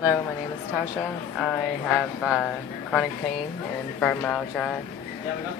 Hello, my name is Tasha. I have uh, chronic pain and fibromyalgia,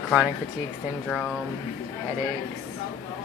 chronic fatigue syndrome, headaches,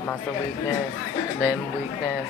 muscle weakness, limb weakness,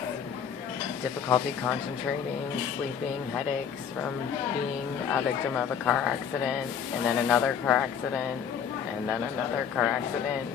difficulty concentrating, sleeping, headaches from being a victim of a car accident, and then another car accident, and then another car accident.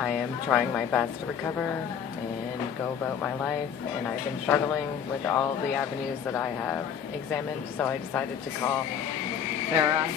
I am trying my best to recover and go about my life, and I've been struggling with all the avenues that I have examined, so I decided to call Farah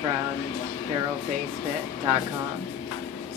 from FeroFaceFit.com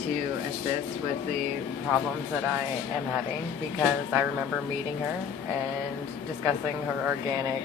to assist with the problems that I am having because I remember meeting her and discussing her organic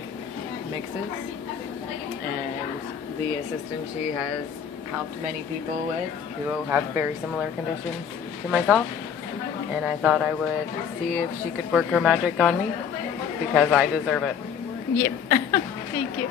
mixes and the assistance she has helped many people with who have very similar conditions to myself. And I thought I would see if she could work her magic on me because I deserve it. Yep. Thank you.